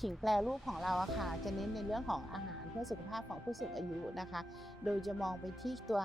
ขิงแปรรูปของเราอะค่ะจะเน้นในเรื่องของอาหารเพื่อสุขภาพของผู้สูงอายุนะคะ โดยจะมองไปที่ตัว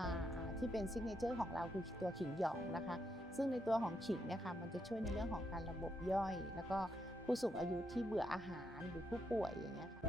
ที่เป็นซิกเนเจอร์ของเราคือตัวขิงหยองนะคะ ซึ่งในตัวของขิงเนี่ยค่ะมันจะช่วยในเรื่องของการระบบย่อย แล้วก็ผู้สูงอายุที่เบื่ออาหารหรือผู้ป่วยอย่างเงี้ยค่ะ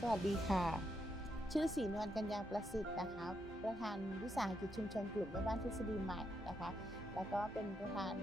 สวัสดีค่ะ ชื่อศรีนวลกัญญาประสิทธิ์นะคะประธานวิสาหกิจชุมชนกลุ่มแม่บ้านทฤษฎีใหม่นะคะ แล้วก็เป็นประธาน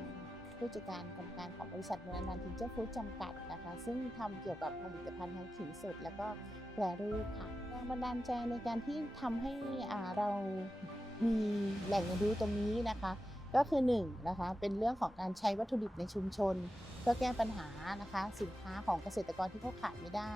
ผู้จัดการกรรมการของบริษัทนวลนันทิเจอร์ฟู้ดจำกัดนะคะ ซึ่งทำเกี่ยวกับผลิตภัณฑ์ทางขิงสดแล้วก็แปรรูปค่ะแรงบันดาลใจในการที่ทำให้อ่าเรามีแหล่งเรียนรู้ตรงนี้นะคะ ก็คือหนึ่งนะคะเป็นเรื่องของการใช้วัตถุดิบในชุมชน เพื่อแก้ปัญหานะคะ สินค้าของเกษตรกรที่เขาขายไม่ได้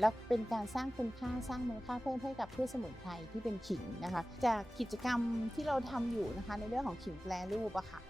แล้วเป็นการสร้างคุณค่าสร้างมูลค่าเพิ่มให้กับพืชสมุนไพรที่เป็นขิงนะคะ จากกิจกรรมที่เราทำอยู่นะคะ ในเรื่องของขิงแปรรูปอะค่ะ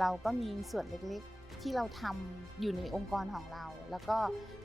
เราก็มีส่วนเล็กๆ ที่เราทำอยู่ในองค์กรของเรา แล้วก็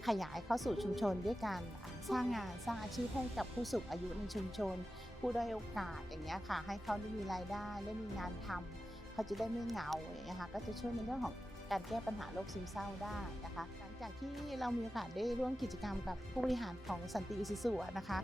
ขยายเข้าสู่ชุมชนด้วยการสร้างงานสร้างอาชีพให้กับผู้สูงอายุในชุมชน ผู้ด้อยโอกาสอย่างเงี้ยค่ะ ให้เขาได้มีรายได้ได้มีงานทำเขาจะได้ไม่เหงาอย่างเงี้ยค่ะก็จะช่วยในเรื่องของการแก้ปัญหาโรคซึมเศร้าได้นะคะ หลังจากที่เรามีโอกาสได้ร่วมกิจกรรมกับผู้บริหารของสันติอิซิสุนะคะ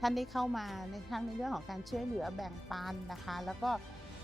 ท่านได้เข้ามาในทั้งในเรื่องของการช่วยเหลือแบ่งปันนะคะ แล้วก็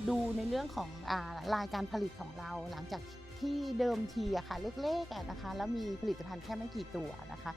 ดูในเรื่องของอารายการผลิตของเราหลังจากที่เดิมทีอะค่ะเล็กๆะนะคะแล้วมีผลิตภัณฑ์แค่ไม่กี่ตัวนะคะ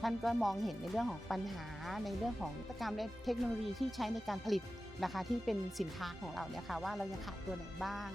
ท่านก็มองเห็นในเรื่องของปัญหาในเรื่องของนวัตกรรมและเทคโนโลยีที่ใช้ในการผลิตนะคะที่เป็นสินค้าของเราเนี่ยค่ะว่าเรายังขาดตัวไหนบ้าง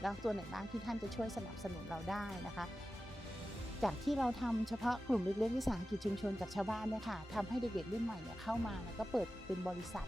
แล้วตัวไหนบ้างที่ท่านจะช่วยสนับสนุนเราได้นะคะ จากที่เราทำเฉพาะกลุ่มเล็กๆวิสาหกิจชุมชนกับชาวบ้านเนี่ยค่ะทำให้เด็กๆรุ่นใหม่เนี่ยเข้ามาแล้วก็เปิดเป็นบริษัท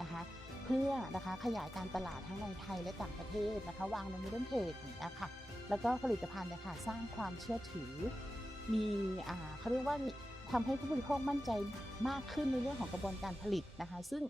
นะคะ เพื่อนะคะขยายการตลาดทั้งในไทยและต่างประเทศนะคะวางในมิดเดิลเทรดอย่างเงี้ยค่ะแล้วก็ผลิตภัณฑ์เนี่ยค่ะสร้างความเชื่อถือ มีอ่าเขาเรียกว่าทำให้ผู้บริโภคมั่นใจมากขึ้นในเรื่องของกระบวนการผลิตนะคะ ซึ่ง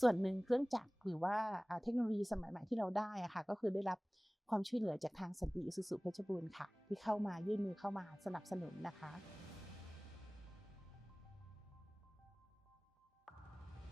ส่วนหนึ่งเครื่องจักรหรือว่าเทคโนโลยีสมัยใหม่ที่เราได้อะค่ะก็คือได้รับความช่วยเหลือจากทางสันติอิสุสุเพชรบูรณ์ค่ะ ที่เข้ามายื่นมือเข้ามาสนับสนุนนะคะ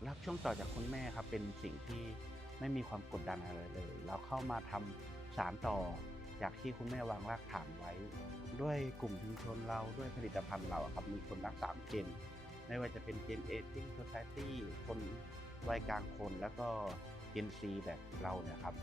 รับช่วงต่อจากคุณแม่ครับเป็นสิ่งที่ไม่มีความกดดันอะไรเลย เราเข้ามาทำสารต่อจากที่คุณแม่วางรากฐานไว้ ด้วยกลุ่มชุมชนเราด้วยผลิตภัณฑ์เราครับมีคนรักสามเจนไม่ว่าจะเป็นเจนเอจิ้งโซซตี้คนวัยกลางคนแล้วก็เจนซีแบบเราเนี่ยครับ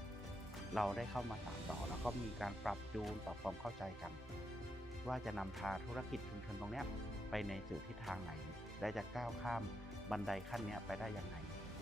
เราได้เข้ามาสานต่อแล้วก็มีการปรับจูนปรับความเข้าใจกัน ว่าจะนำพาธุรกิจชุมชนตรงนี้ไปในสู่ทิศทางไหน และจะก้าวข้ามบันไดขั้นนี้ไปได้อย่างไร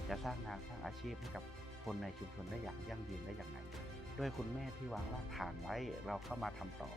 จะสร้างงานสร้างอาชีพให้กับคนในชุมชนได้อย่างยั่งยืนได้อย่างไรด้วยคุณแม่ที่วางรากฐานไว้เราเข้ามาทำต่อ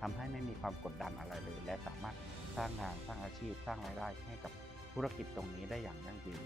ทำให้ไม่มีความกดดันอะไรเลย และสามารถสร้างงานสร้างอาชีพ สร้างรายได้ให้กับธุรกิจตรงนี้ได้อย่างยั่งยืน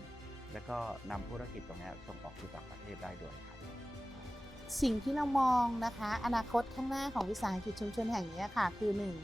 และก็นำธุรกิจตรงนี้ส่งออกสู่ต่างประเทศได้ด้วยครับ สิ่งที่เรามองนะคะ อนาคตข้างหน้าของวิสาหกิจชุมชนแห่งนี้ค่ะ คือหนึ่ง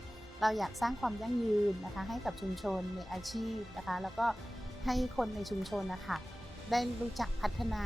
เราอยากสร้างความยั่งยืนนะคะ ให้กับชุมชนในอาชีพนะคะ แล้วก็ให้คนในชุมชนนะคะได้รู้จักพัฒนา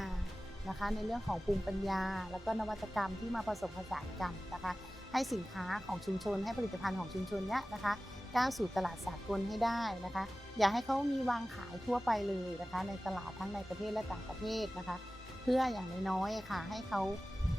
นะคะ ในเรื่องของภูมิปัญญา แล้วก็นวัตกรรมที่มาผสมผสานกันนะคะ ให้สินค้าของชุมชน ให้ผลิตภัณฑ์ของชุมชนเนี้ยนะคะก้าวสู่ตลาดสากลให้ได้นะคะ อยากให้เขามีวางขายทั่วไปเลยนะคะ ในตลาดทั้งในประเทศและต่างประเทศนะคะ เพื่ออย่างน้อยๆค่ะ ให้เขา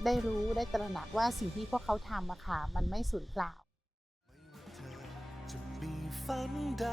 ได้รู้ได้ตระหนักว่าสิ่งที่พวกเขาทำอะค่ะมันไม่สูญเปล่าจะมีฝันใด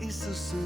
อิสุสุ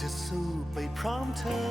จะสู้ไปพร้อมเธอ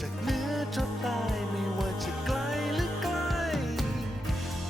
จากเหนือจนใต้ไม่ว่าจะไกลหรือใกล้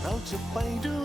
เราจะไปด้วย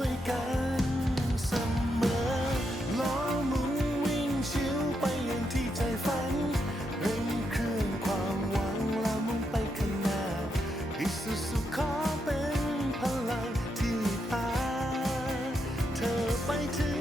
เ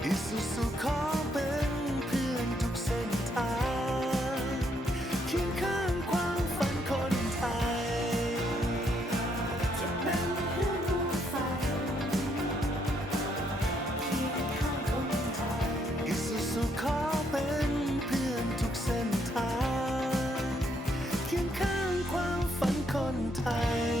time.